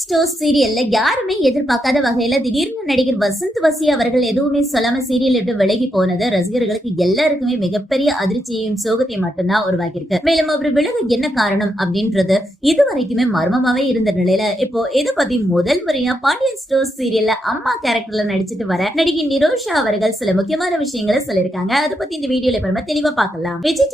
பாண்டியன் சீரியல்ல யாருமே எதிர்பார்க்காத வகையில திடீர்னு நடிகர் வசந்த் வசி அவர்கள் எதுவுமே சொல்லாம சீரியல் விட்டு விலகி போனது ரசிகர்களுக்கு எல்லாருக்குமே மிகப்பெரிய அதிர்ச்சியையும் சோகத்தையும் மட்டும்தான் உருவாக்கியிருக்கு. மேலும் அவர் விலக என்ன காரணம் அப்படின்றது இது வரைக்குமே மர்மமாவே இருந்த நிலையில இப்போ இதை பத்தி முதல் முறையா பாண்டியன் ஸ்டோர்ஸ் சீரியல்ல அம்மா கேரக்டர்ல நடிச்சிட்டு வர நடிகை நிரோஷா அவர்கள் சில முக்கியமான விஷயங்களை சொல்லியிருக்காங்க. அதை பத்தி இந்த வீடியோல இப்ப நம்ம தெளிவா பார்க்கலாம். விஜய்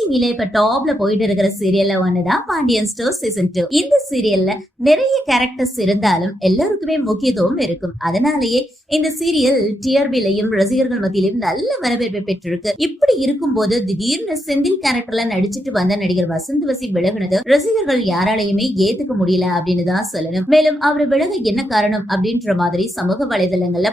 டிவில இப்ப டாப்ல போயிட்டு இருக்கிற சீரியல்ல ஒண்ணுதான் பாண்டியன் ஸ்டோர் சீசன் டூ இந்த சீரியல்ல நிறைய கேரக்டர்ஸ் இருந்தாலும் எல்லாருக்குமே முக்கியத்துவம் இருக்கும். அதனாலேயே இந்த சீரியல் டிஆர்பிலையும் ரசிகர்கள் மத்தியிலும் நல்ல வரவேற்பை பெற்றிருக்கு. இப்படி இருக்கும் போது திடீர்னு செந்தில் கேரக்டர்ல நடிச்சிட்டு வந்த நடிகர் வசந்த் வசி விலகுனது ரசிகர்கள் யாராலையுமே ஏத்துக்க முடியல அப்படின்னு தான் சொல்லணும். மேலும் அவர் விலக என்ன காரணம் அப்படின்ற மாதிரி சமூக வலைதளங்கள்ல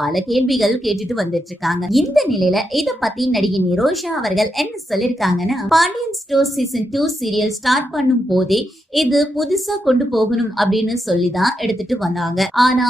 பல கேள்விகள் கேட்டுட்டு வந்துட்டு இருக்காங்க. இந்த நிலையில இத பத்தி நடிகை நிரோஷா அவர்கள் என்ன சொல்லிருக்காங்கன்னா Pandian store season two serial start பண்ணும் போதே இது புதுசா கொண்டு போகணும் அப்படின்னு சொல்லிதான் எடுத்து எடுத்துட்டு வந்தாங்க. ஆனா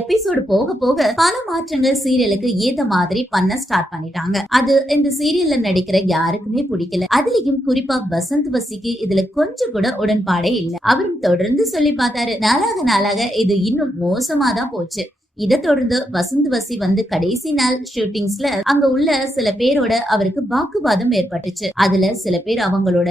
எபிசோடு போக போக பல மாற்றங்கள் சீரியலுக்கு ஏத்த மாதிரி பண்ண ஸ்டார்ட் பண்ணிட்டாங்க. அது இந்த சீரியல்ல நடிக்கிற யாருக்குமே பிடிக்கல. அதுலயும் குறிப்பா வசந்த் வசிக்கு இதுல கொஞ்சம் கூட உடன்பாடே இல்ல. அவரும் தொடர்ந்து சொல்லி பார்த்தாரு. நாளாக நாளாக இது இன்னும் மோசமா தான் போச்சு. இதை தொடர்ந்து வசந்த் வசி வந்து கடைசி நாள் ஷூட்டிங்ஸ்ல அங்க உள்ள சில பேரோட அவருக்கு வாக்குவாதம் ஏற்பட்டுச்சு. அதுல சில பேர் அவங்களோட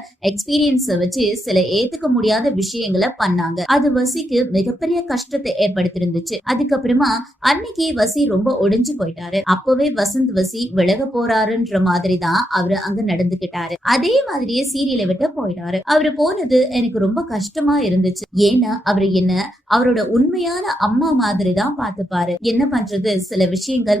எக்ஸ்பீரியன்ஸ வச்சு சில ஏத்துக்க முடியாத விஷயங்களை பண்ணாங்க. அது வசிக்கு மிகப்பெரிய கஷ்டத்தை ஏற்படுத்திருந்துச்சு அதுக்கப்புறமா அன்னைக்கு வசி ரொம்ப ஒடிஞ்சு போயிட்டாரு. அப்பவே வசந்த் வசி விலக போறாருன்ற மாதிரி தான் அவரு அங்க நடந்துகிட்டாரு. அதே மாதிரியே சீரியலை விட்டு போயிட்டாரு. அவரு போனது எனக்கு ரொம்ப கஷ்டமா இருந்துச்சு. ஏன்னா அவரு என்ன அவரோட உண்மையான அம்மா மாதிரி தான் பார்த்துப்பாரு என்ன பண்றது? சில விஷயங்கள்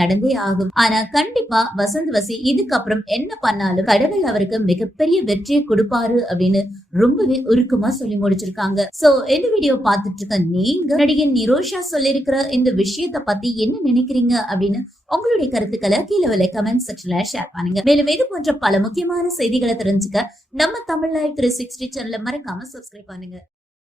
நடந்தே ஆகும். ஆனா கண்டிப்பா வசந்த் வசி இதுக்கப்புறம் என்ன பண்ணாலும் கடவுள் அவருக்கு மிகப்பெரிய வெற்றியை கொடுப்பாரு அப்படின்னு ரொம்பவே உருக்கமா சொல்லி முடிச்சிருக்காங்க. சோ இந்த வீடியோ பார்த்துட்டு இருக்க நீங்க நடிகை நிரோஷா சொல்லிருக்கிற இந்த விஷயத்த பத்தி என்ன நினைக்கிறீங்க அப்படின்னு உங்களுடைய கருத்துக்களை கீழே உள்ள கமெண்ட் செக்ஷன்ல ஷேர் பண்ணுங்க. மேலும் இது போன்ற பல முக்கியமான செய்திகளை தெரிஞ்சுக்க நம்ம தமிழ் லைவ் த்ரீ சிக்ஸ்டி சேனலை மறக்காம சப்ஸ்கிரைப் பண்ணுங்க.